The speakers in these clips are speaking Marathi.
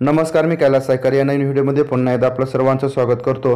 नमस्कार मी कैलास सायकर या नवीन व्हिडिओमध्ये पुन्हा एकदा आपलं सर्वांचं स्वागत करतो.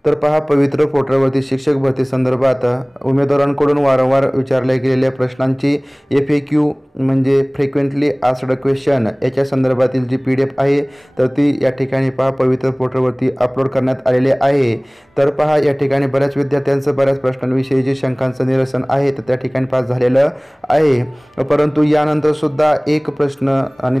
तर पहा पवित्र पोर्टलवरती शिक्षक भरती संदर्भात उमेदवारांकडून वारंवार विचारल्या गेलेल्या प्रश्नांची एफ ए क्यू म्हणजे फ्रिक्वेंटली आस्ड क्वेश्चन याच्या संदर्भातील जी पी डी एफ आहे तर ती या ठिकाणी पहा पवित्र पोर्टलवरती अपलोड करण्यात आलेले आहे. तर पहा या ठिकाणी बऱ्याच विद्यार्थ्यांचं बऱ्याच प्रश्नांविषयी जे शंकांचं निरसन आहे तर त्या ठिकाणी पास झालेलं आहे. परंतु यानंतर सुद्धा एक प्रश्न आणि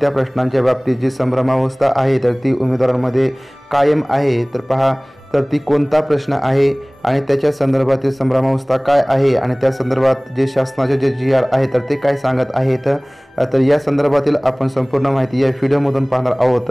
त्या प्रश्नांच्या बाबतीत जी संभ्रमावस्था आहे तर ती उमेदवारांमध्ये कायम आहे. तर पहा तर ती कोणता प्रश्न आहे आणि त्याच्या संदर्भातील संभ्रमावस्था काय आहे आणि त्या संदर्भात जे शासनाचे जे जी आर आहे तर ते काय सांगत आहेत? तर या संदर्भातील आपण संपूर्ण माहिती या व्हिडिओमधून पाहणार आहोत.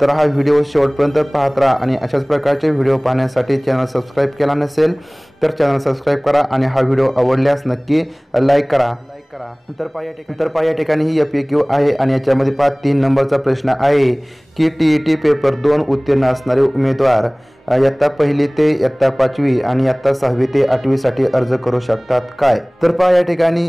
तर हा व्हिडिओ शेवटपर्यंत पाहत राहा आणि अशाच प्रकारचे व्हिडिओ पाहण्यासाठी चॅनल सबस्क्राईब केला नसेल तर चॅनल सबस्क्राईब करा आणि हा व्हिडिओ आवडल्यास नक्की लाईक करा. करा तर पहा या ठिकाणी. तर पहा या ठिकाणी ही एफ क्यू आहे आणि याच्यामध्ये पाच तीन नंबरचा प्रश्न आहे की टी ई टी पेपर दोन उत्तीर्ण असणारे उमेदवार इयत्ता पहिली ते इयत्ता पाचवी आणि इयत्ता सहावी ते आठवीसाठी अर्ज करू शकतात. काय? तर पहा या ठिकाणी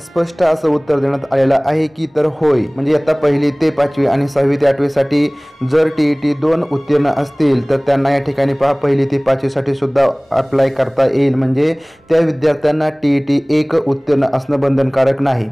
स्पष्ट असं उत्तर देण्यात आलेलं आहे की तर होय म्हणजे इयत्ता पहिली ते पाचवी आणि सहावी ते आठवीसाठी जर टी ई टी दोन उत्तीर्ण असतील तर त्यांना या ठिकाणी पहा पहिली ते पाचवीसाठी सुद्धा अप्लाय करता येईल. म्हणजे त्या विद्यार्थ्यांना टी ई टी एक उत्तीर्ण असणं बंधनकारक नाही.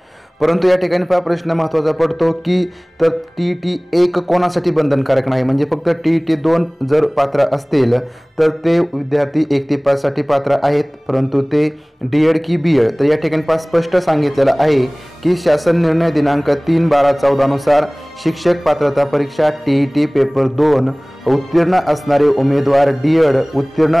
परंतु या ठिकाणी पहा प्रश्न महत्त्वाचा पडतो की तर टी टी एक कोणासाठी बंधनकारक नाही? म्हणजे फक्त टी टी दोन जर पात्र असतील तर ते विद्यार्थी एक ते पाचसाठी पात्र आहेत परंतु ते डी एड की बी एड तर या ठिकाणी पास स्पष्ट सांगितलेलं आहे की शासन निर्णय दिनांक तीन बारा चौदानुसार शिक्षक पात्रता परीक्षा टी ई टी पेपर दोन उत्तीर्ण असणारे उमेदवार डी एड उत्तीर्ण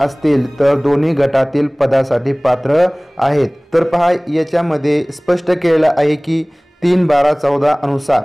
असतील तर दोन्ही गटातील पदासाठी पात्र आहेत. तर पहा याच्यामध्ये स्पष्ट केलेलं आहे की तीन बारा चौदा अनुसार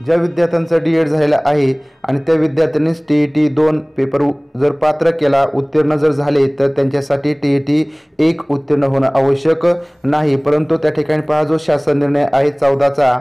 ज्या विद्यार्थ्यांचं डी एड झालेला आहे आणि त्या विद्यार्थ्यांनीच टी ई टी दोन पेपर जर पात्र केला उत्तीर्ण जर झाले तर त्यांच्यासाठी टी ई टी एक उत्तीर्ण होणं आवश्यक नाही. परंतु त्या ठिकाणी पहा जो शासन निर्णय आहे चौदाचा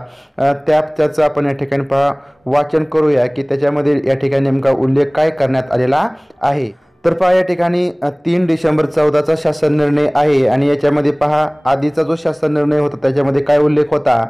त्या त्याचं आपण या ठिकाणी पहा वाचन करूया की त्याच्यामध्ये या ठिकाणी नेमका उल्लेख काय करण्यात आलेला आहे. तर पहा या ठिकाणी तीन डिसेंबर चौदाचा शासन निर्णय आहे आणि याच्यामध्ये पहा आधीचा जो शासन निर्णय होता त्याच्यामध्ये काय उल्लेख होता?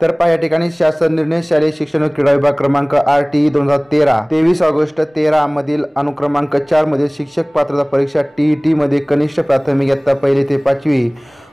तर पहा या ठिकाणी शासन निर्णय शालेय शिक्षण व क्रीडा विभाग क्रमांक आर टी दोन हजार तेरा. तेवीस ऑगस्ट तेरा मधील अनुक्रमांक चारमध्ये शिक्षक पात्रता परीक्षा टी ई टी मध्ये कनिष्ठ प्राथमिक इयत्ता पहिली ते पाचवी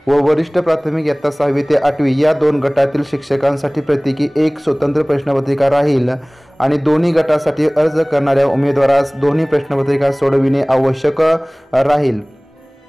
व वरिष्ठ प्राथमिक इयत्ता सहावी ते आठवी या दोन गटातील शिक्षकांसाठी प्रत्येकी एक स्वतंत्र प्रश्नपत्रिका राहील आणि दोन्ही गटासाठी अर्ज करणाऱ्या उमेदवारास दोन्ही प्रश्नपत्रिका सोडविणे आवश्यक राहील.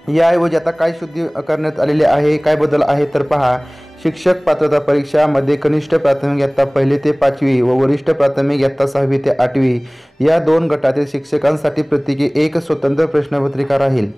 याऐवजी आता काय शुद्धी करण्यात आलेले आहे काय बदल आहे तर पहा शिक्षक पात्रता परीक्षामध्ये कनिष्ठ प्राथमिक इयत्ता पहिली ते पाचवी व वरिष्ठ प्राथमिक इयत्ता सहावी ते आठवी या दोन गटातील शिक्षकांसाठी प्रत्येकी एक स्वतंत्र प्रश्नपत्रिका राहील.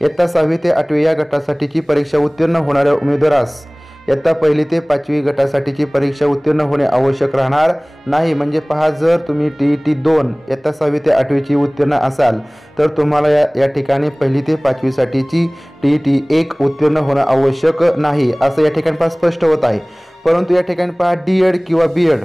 इयत्ता सहावी ते आठवी या गटासाठीची परीक्षा उत्तीर्ण होणाऱ्या उमेदवारास इयत्ता पहिली ते पाचवी गटासाठीची परीक्षा उत्तीर्ण होणे आवश्यक राहणार नाही. म्हणजे पहा जर तुम्ही टी ई टी दोन इयत्ता सहावी ते आठवीची उत्तीर्ण असाल तर तुम्हाला या या ठिकाणी पहिली ते पाचवीसाठीची टी ई टी एक उत्तीर्ण होणं आवश्यक नाही असं या ठिकाणी पहा स्पष्ट होत आहे. परंतु या ठिकाणी पहा डी एड किंवा बी एड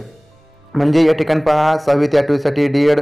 म्हणजे या ठिकाणी पहा सहावी ते आठवीसाठी डी एड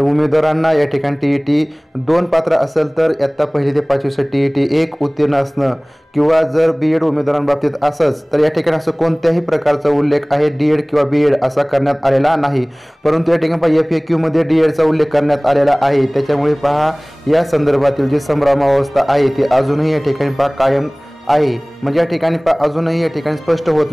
उमेदवारांना या ठिकाणी टी ई टी दोन पात्र असेल तर इयत्ता पहिली ते पाचवीसाठी टी ई टी एक उत्तीर्ण असणं किंवा जर बी एड उमेदवारांबाबतीत असंच तर या ठिकाणी असं कोणत्याही प्रकारचा उल्लेख आहे डी एड किंवा बी एड असा करण्यात आलेला नाही. परंतु या ठिकाणी पहा एफ ए क्यूमध्ये डी एडचा उल्लेख करण्यात आलेला आहे. त्याच्यामुळे पहा या संदर्भातील जी संभ्रमावस्था आहे ती अजूनही या ठिकाणी पहा कायम आहे. म्हणजे या ठिकाणी प अजूनही या ठिकाणी स्पष्ट होत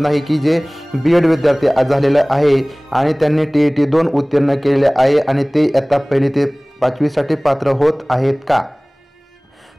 नाही की जे बी एड विद्यार्थी झालेलं आहे आणि त्यांनी टी ई टी दोन उत्तीर्ण केलेले आहे आणि ते आता पहिले ते पाचवीसाठी पात्र होत आहेत का?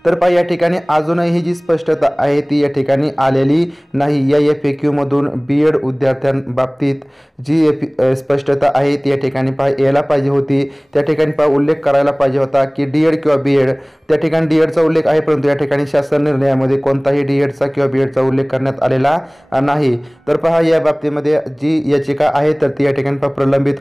तर पहा या ठिकाणी अजूनही ही जी स्पष्टता आहे ती या ठिकाणी आलेली नाही. या एफ ए क्यूमधून बी एड विद्यार्थ्यांबाबतीत जी एफ स्पष्टता आहे ती या ठिकाणी पहा यायला पाहिजे होती. त्या ठिकाणी पहा उल्लेख करायला पाहिजे होता की डी एड किंवा बी एड त्या ठिकाणी डी एडचा उल्लेख आहे परंतु या ठिकाणी शासन निर्णयामध्ये कोणताही डी एडचा किंवा बी एडचा उल्लेख करण्यात आलेला नाही. तर पहा या बाबतीमध्ये जी याचिका आहे तर ती या ठिकाणी पहा प्रलंबित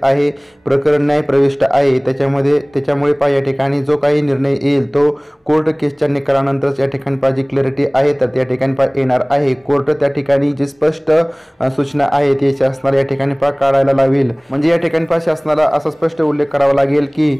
आहे. प्रकरण न्याय प्रविष्ट आहे. त्याच्यामध्ये त्याच्यामुळे पहा या ठिकाणी जो काही निर्णय येईल तो कोर्ट केसच्या निकालानंतरच या ठिकाणी पाहिजे जी क्लॅरिटी आहे तर त्या ठिकाणी पहा येणार आहे. कोर्ट त्या ठिकाणी जी स्पष्ट सूचना आहे ती शासनाला या ठिकाणी पहा काढायला लावेल. म्हणजे या ठिकाणी पहा शासनाला असा स्पष्ट उल्लेख करावा लागेल की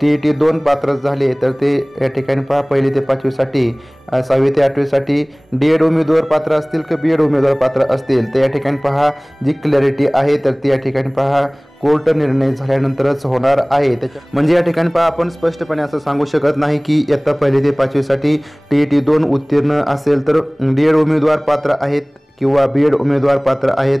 टी ई टी दोन पात्र झाले तर ते या ठिकाणी पहा पहिली ते पाचवीसाठी सहावी ते आठवीसाठी डी एड उमेदवार पात्र असतील की बी एड उमेदवार पात्र असतील? तर या ठिकाणी पहा जी क्लॅरिटी आहे तर ती या ठिकाणी पहा कोर्ट निर्णय झाल्यानंतरच होणार आहे. त्याच्या म्हणजे या ठिकाणी पहा आपण स्पष्टपणे असं सांगू शकत नाही की इयत्ता पहिली ते पाचवीसाठी टी ई टी दोन उत्तीर्ण असेल तर डी एड उमेदवार पात्र आहेत. किंवा बी एड उमेदवार पात्र आहेत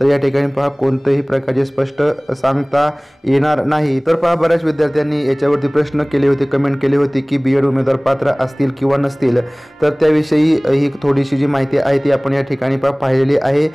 तर या ठिकाणी पहा कोणत्याही प्रकारचे स्पष्ट सांगता येणार नाही. तर पहा बऱ्याच विद्यार्थ्यांनी याच्यावरती प्रश्न केले होते कमेंट केली होती की बी एड उमेदवार पात्र असतील किंवा नसतील. तर त्याविषयी ही थोडीशी जी माहिती आहे ती आपण या ठिकाणी पहा पाहिलेली आहे.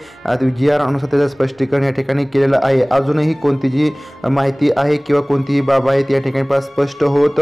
जी आर अनुसार त्याचं स्पष्टीकरण या ठिकाणी केलेलं आहे. अजूनही कोणती जी माहिती आहे किंवा कोणतीही बाब आहे ती या ठिकाणी पहा स्पष्ट होत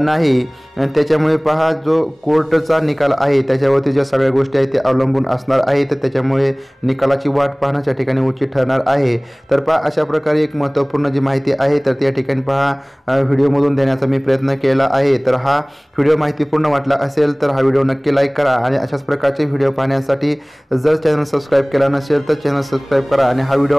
नाही. त्याच्यामुळे पहा जो कोर्टचा निकाल आहे त्याच्यावरती ज्या सगळ्या गोष्टी आहेत ते अवलंबून असणार आहे तर त्याच्यामुळे निकालाची वाट पाहण्याच्या ठिकाणी उचित ठरणार आहे. तर पहा अशा प्रकारे एक महत्त्वपूर्ण जी माहिती आहे तर त्या ठिकाणी पहा व्हिडिओमधून देण्याचा मी प्रयत्न केला आहे. तर हा व्हिडिओ माहितीपूर्ण वाटला असेल तर हा व्हिडिओ नक्की लाईक करा आणि अशाच प्रकारचे व्हिडिओ पाहण्यासाठी जर चॅनल सबस्क्राईब केला नसेल तर चॅनल सबस्क्राईब करा आणि हा व्हिडिओ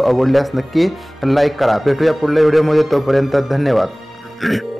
आवडल्यास नक्की लाईक करा. भेटूया पुढल्या व्हिडिओमध्ये. तोपर्यंत धन्यवाद.